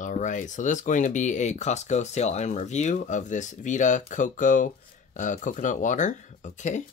All right, so this is going to be a Costco sale item review of this Vita Coco uh, coconut water. Okay,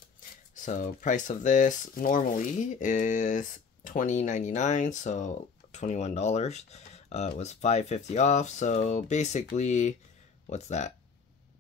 so price of this normally is twenty ninety nine, so twenty one dollars. Uh, it was five fifty off, so basically, what's that?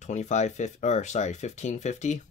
Twenty five fifty, or sorry, fifteen fifty,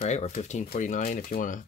right? Or fifteen forty nine if you want to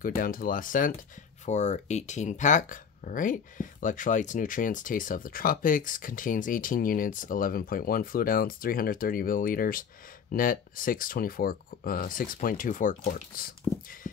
go down to the last cent for eighteen pack. All right. Electrolytes, nutrients, taste of the tropics. Contains 18 units, 11.1 fluid ounce, 330 milliliters. Net 624, uh, 6.24 quarts.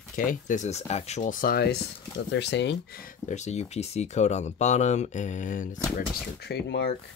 Okay, this is actual size that they're saying. There's a UPC code on the bottom, and it's registered trademark.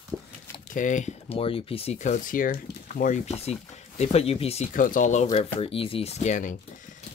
Okay, more UPC codes here. More UPC. They put UPC codes all over it for easy scanning.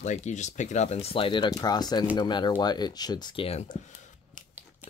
Like you just pick it up and slide it across, and no matter what, it should scan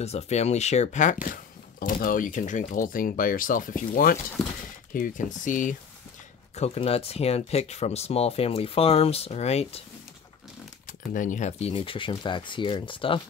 is a family share pack, although you can drink the whole thing by yourself if you want. Here you can see coconuts hand-picked from small family farms, all right? And then you have the nutrition facts here and stuff.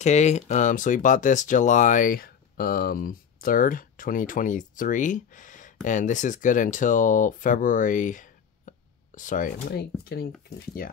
Okay, um, so we bought this July um, 3rd, 2023. And this is good until February... Sorry, am I getting... Yeah.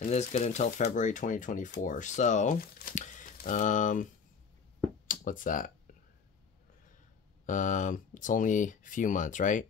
And this is good until February 2024. So, um, what's that? Um, it's only a few months, right?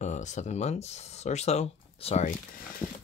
Uh, seven months or so. Sorry,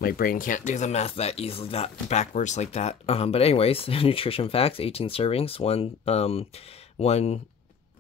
my brain can't do the math that easily, that backwards like that. Um, but anyways, nutrition facts: 18 servings, one um, one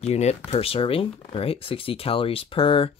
unit per serving. All right, 60 calories per.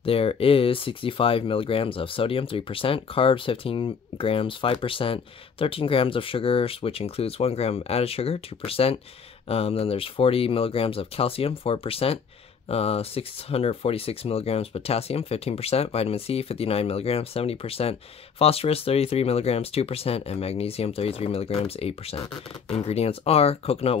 There is 65 milligrams of sodium, 3%, carbs, 15 grams, 5%, 13 grams of sugars, which includes 1 gram of added sugar, 2%. Um, then there's 40 milligrams of calcium, 4%. Uh, 646 milligrams potassium, 15%, vitamin C, 59 milligrams, 70%, phosphorus, 33 milligrams, 2%, and magnesium, 33 milligrams, 8%. Ingredients are coconut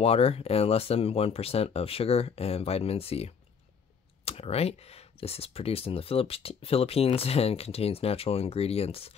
water and less than 1% of sugar and vitamin C. All right. This is produced in the Philipp Philippines and contains natural ingredients.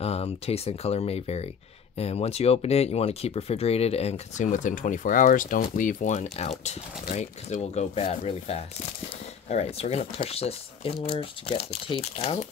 Um, taste and color may vary. And once you open it, you want to keep refrigerated and consume within 24 hours. Don't leave one out, right? Because it will go bad really fast. All right, so we're going to push this inwards to get the tape out.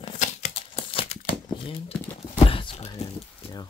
And let's go ahead and now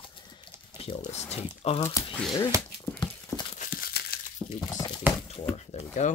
peel this tape off here. Oops, I think I tore. There we go.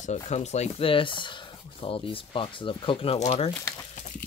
So it comes like this all these boxes of coconut water.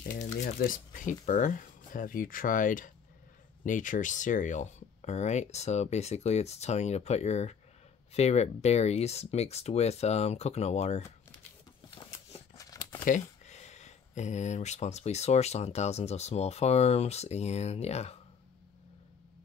And they have this paper. Have you tried nature cereal? Alright, so basically it's telling you to put your favorite berries mixed with um, coconut water. Okay, and responsibly sourced on thousands of small farms, and yeah,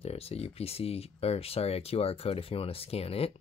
there's a UPC, or sorry, a QR code if you want to scan it.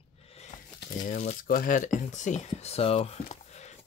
And let's go ahead and see. So,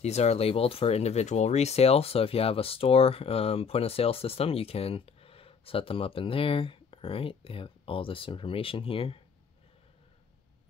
these are labeled for individual resale, so if you have a store um, point of sale system, you can set them up in there. All right, they have all this information here.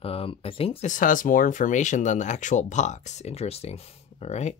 Um, I think this has more information than the actual box. Interesting. All right.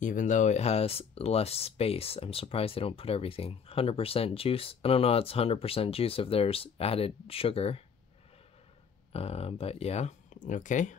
Even though it has less space, I'm surprised they don't put everything. 100% juice. I don't know it's 100% juice if there's added sugar. Uh, but yeah, okay.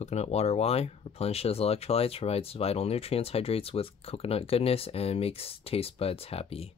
Coconut water why? Replenishes electrolytes, provides vital nutrients, hydrates with coconut goodness, and makes taste buds happy.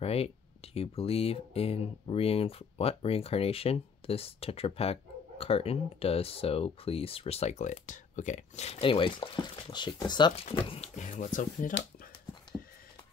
Right? Do you believe in rein what reincarnation? This Tetra Pak carton does so. Please recycle it. Okay. Anyways, we'll shake this up and let's open it up.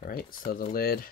All right. So the lid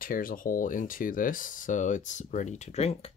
tears a hole into this, so it's ready to drink.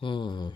Hmm.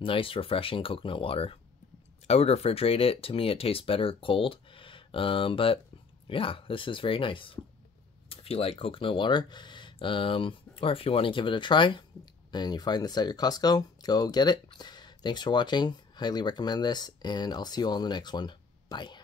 Nice, refreshing coconut water. I would refrigerate it. To me, it tastes better cold. Um, but yeah, this is very nice. If you like coconut water, um, or if you want to give it a try, and you find this at your Costco, go get it. Thanks for watching. Highly recommend this, and I'll see you all in the next one. Bye.